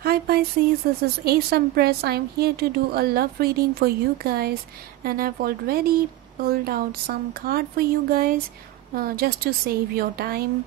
Hi Pisces, this is Ace Empress. I'm here to do a love reading for you guys, and I've already pulled out some card for you guys uh, just to save your time.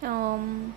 Um,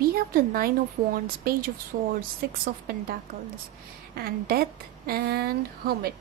we have the Nine of Wands, Page of Swords, Six of Pentacles, and Death and Hermit.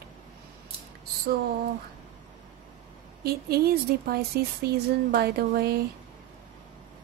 So, it is the Pisces season, by the way.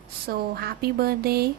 So, happy birthday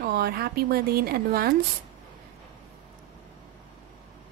or happy birthday in advance.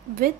With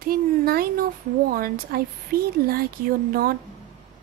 the Nine of Wands, I feel like you're not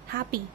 happy.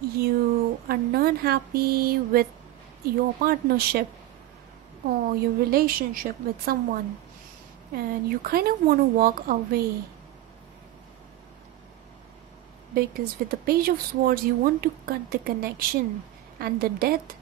You are not happy with your partnership or your relationship with someone, and you kind of want to walk away. Because with the Page of Swords, you want to cut the connection, and the death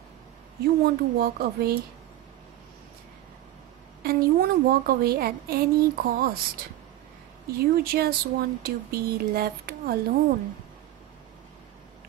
you want to walk away and you want to walk away at any cost. You just want to be left alone.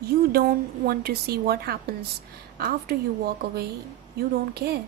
You don't want to see what happens after you walk away. You don't care.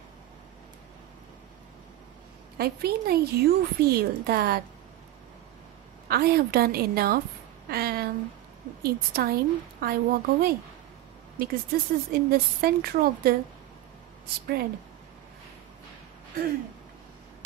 I feel like you feel that I have done enough and it's time I walk away because this is in the center of the spread.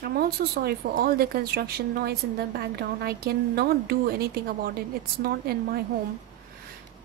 I'm also sorry for all the construction noise in the background. I cannot do anything about it. It's not in my home.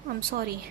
I'm sorry.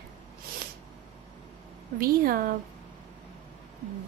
We have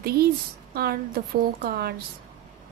these are the four cards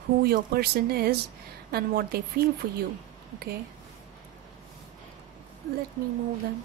who your person is and what they feel for you. Okay. Let me move them.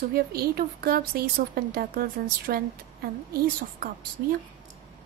So we have Eight of Cups, Ace of Pentacles, and Strength, and Ace of Cups. We have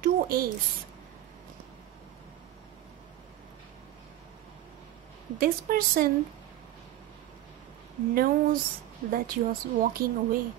two Ace. This person knows that you are walking away.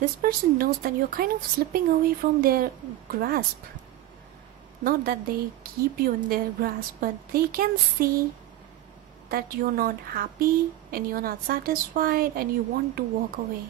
This person knows that you're kind of slipping away from their grasp. Not that they keep you in their grasp, but they can see that you're not happy and you're not satisfied and you want to walk away.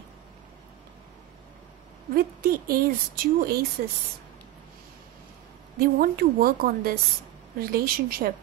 With the ace, two aces, they want to work on this relationship.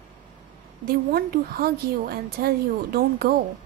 They want to hug you and tell you, don't go.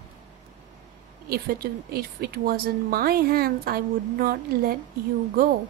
If it, if it was in my hands, I would not let you go.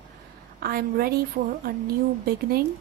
I'm ready for a new beginning.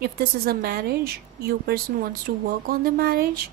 If this is a marriage, your person wants to work on the marriage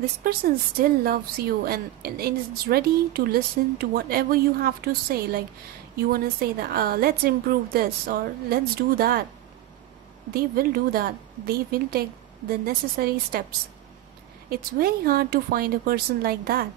this person still loves you and, and is ready to listen to whatever you have to say. Like you want to say that uh, let's improve this or let's do that. They will do that. They will take the necessary steps. It's very hard to find a person like that.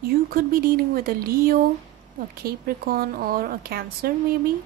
You could be dealing with a leo a capricorn or a cancer maybe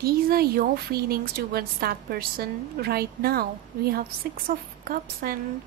these are your feelings towards that person right now. We have six of cups and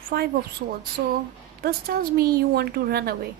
five of swords. So this tells me you want to run away.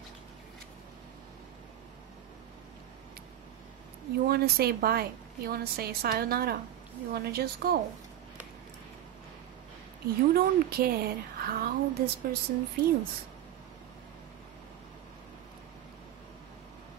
You want to say bye. You want to say sayonara. You want to just go. You don't care how this person feels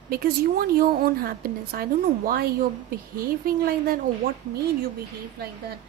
because you want your own happiness. I don't know why you're behaving like that or what made you behave like that.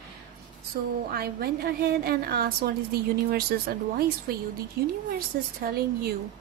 So i went ahead and asked what is the universe's advice for you? The universe is telling you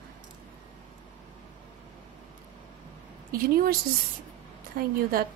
universe is telling you that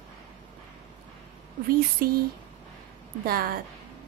we see that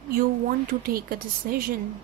you want to take a decision.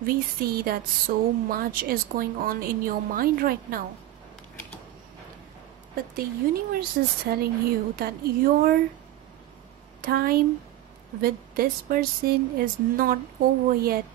We see that so much is going on in your mind right now but the universe is telling you that your time with this person is not over yet.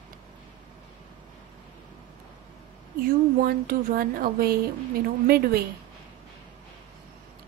You want to run away, you know, midway.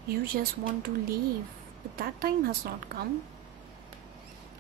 You just want to leave, but that time has not come.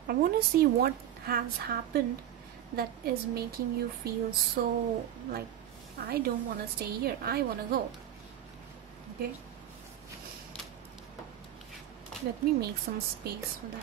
I want to see what has happened that is making you feel so like I don't want to stay here, I want to go. Okay let me make some space for that.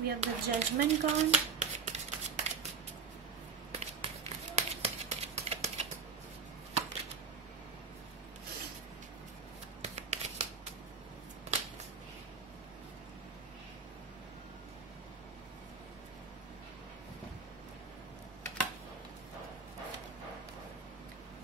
We have the judgment card.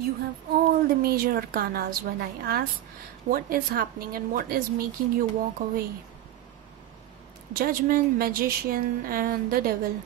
You have all the major arcanas when I ask what is happening and what is making you walk away. Judgment, Magician, and the Devil.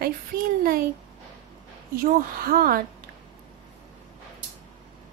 I feel like your heart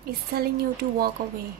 is telling you to walk away.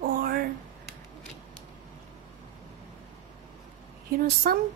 Or some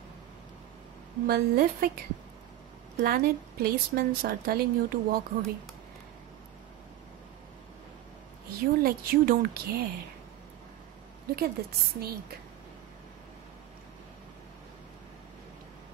malefic planet placements are telling you to walk away. You like you don't care. Look at that snake.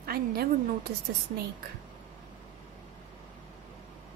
I never noticed the snake.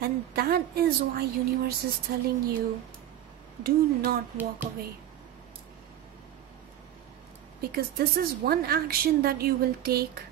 And that is why universe is telling you do not walk away because this is one action that you will take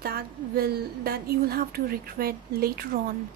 that will that you will have to regret later on.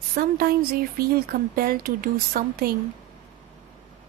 Sometimes we feel compelled to do something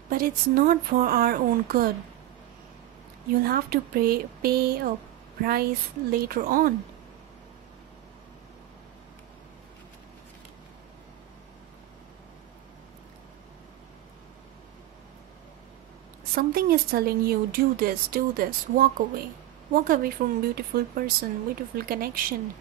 but it's not for our own good. You'll have to pay, pay a price later on Something is telling you, do this, do this, walk away. Walk away from beautiful person, beautiful connection.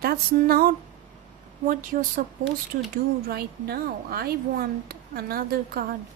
That's not what you're supposed to do right now. I want another card.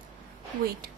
Wait.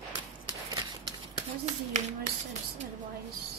What is the universe's advice?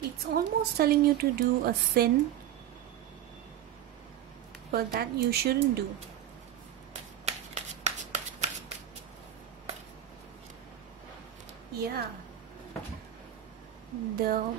It's almost telling you to do a sin but that you shouldn't do. Yeah. The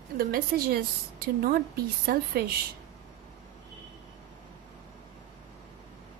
the message is to not be selfish.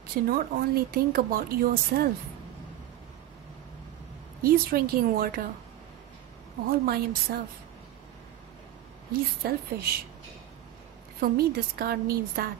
To not only think about yourself. He's drinking water all by himself. He's selfish. For me, this card means that.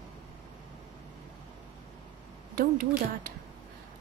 Don't do that.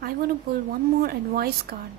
I want to pull one more advice card.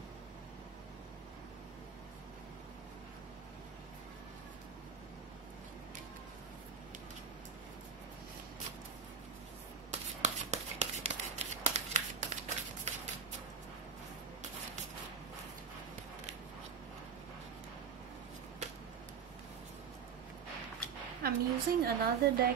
I'm using another deck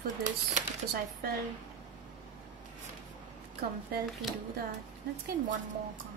for this because I felt compelled to do that. Let's get one more card.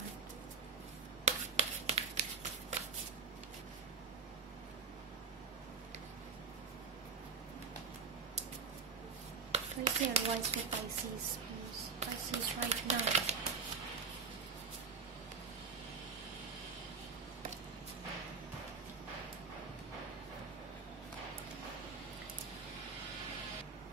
What's advice for Pisces, please? Pisces right now.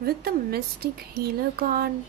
With the Mystic Healer card,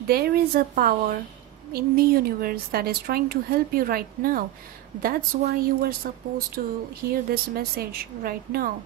there is a power in the universe that is trying to help you right now. That's why you were supposed to hear this message right now.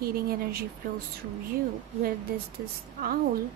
Healing energy flows through you. Where there's this owl,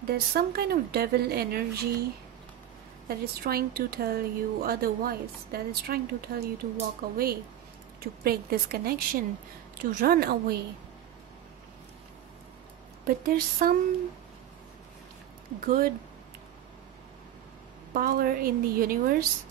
there's some kind of devil energy that is trying to tell you otherwise, that is trying to tell you to walk away to break this connection, to run away. But there's some good power in the universe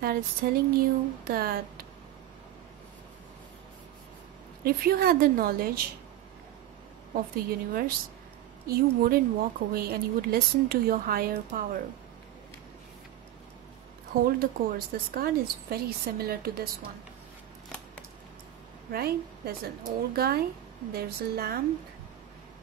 that is telling you that if you had the knowledge of the universe, you wouldn't walk away and you would listen to your higher power. Hold the course. This card is very similar to this one right there's an old guy there's a lamp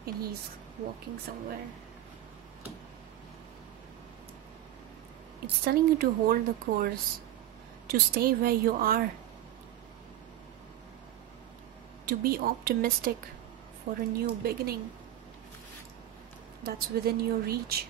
and he's walking somewhere It's telling you to hold the course, to stay where you are, to be optimistic for a new beginning that's within your reach.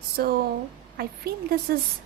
So, I feel this is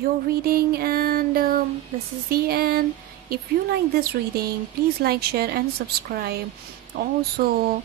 your reading, and um, this is the end. If you like this reading, please like, share, and subscribe. Also,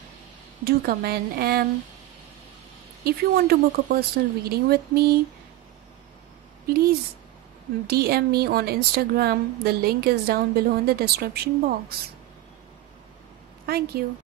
do comment and if you want to book a personal reading with me please DM me on Instagram. The link is down below in the description box. Thank you.